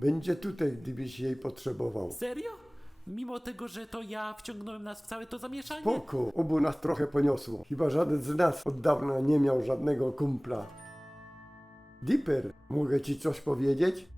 Będzie tutaj, gdybyś jej potrzebował. Serio? Mimo tego, że to ja wciągnąłem nas w całe to zamieszanie? Spoko, obu nas trochę poniosło. Chyba żaden z nas od dawna nie miał żadnego kumpla. Dipper, mogę ci coś powiedzieć?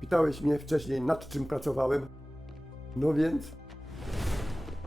Pytałeś mnie wcześniej, nad czym pracowałem. No więc...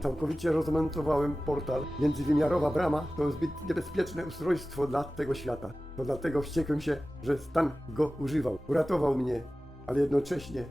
Całkowicie rozmontowałem portal. Międzywymiarowa brama to zbyt niebezpieczne ustrojstwo dla tego świata. To dlatego wściekłem się, że Stan go używał. Uratował mnie, ale jednocześnie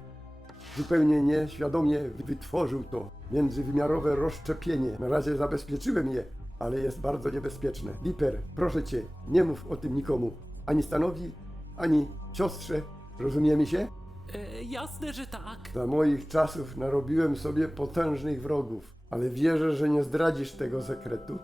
zupełnie nieświadomie wytworzył to międzywymiarowe rozszczepienie. Na razie zabezpieczyłem je, ale jest bardzo niebezpieczne. Dipper, proszę cię, nie mów o tym nikomu. Ani Stanowi, ani siostrze. Rozumiemy się? E, jasne, że tak. Za moich czasów narobiłem sobie potężnych wrogów, ale wierzę, że nie zdradzisz tego sekretu.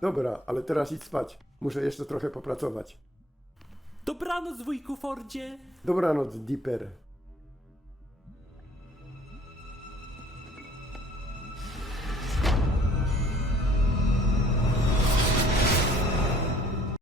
Dobra, ale teraz idź spać. Muszę jeszcze trochę popracować. Dobranoc, wujku Fordzie. Dobranoc, Dipper.